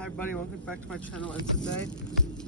Hi everybody, welcome back to my channel and today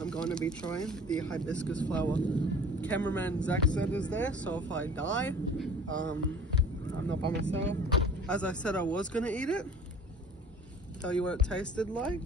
I'm going to be trying the hibiscus flower. Cameraman Zach said is there, so if I die, um, I'm not by myself. As I said I was going to eat it, tell you what it tasted like,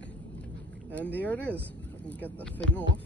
and here it is. I can get the thing off.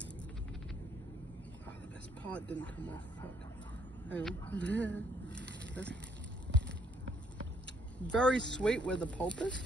Oh, the best part didn't come off. Hang on. Very sweet where the pulp is.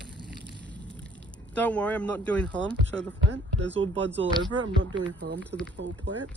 Don't worry, I'm not doing harm. Show the plant. There's all buds all over. I'm not doing harm to the whole plant.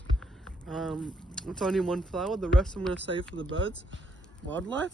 Um, it's only one flower. The rest I'm going to save for the birds. Wildlife.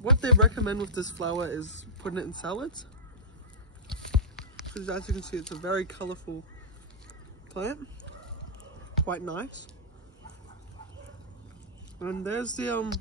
What they recommend with this flower is putting it in salads. Because as you can see, it's a very colourful plant. Quite nice. And there's the um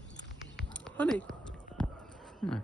honey. Nice.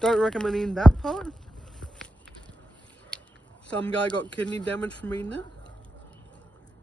Don't recommend eating that part. Some guy got kidney damage from eating it.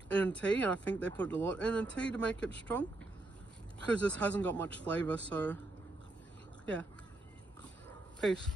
And tea, and I think they put a lot in a tea to make it strong. Because this hasn't got much flavour, so yeah. Peace.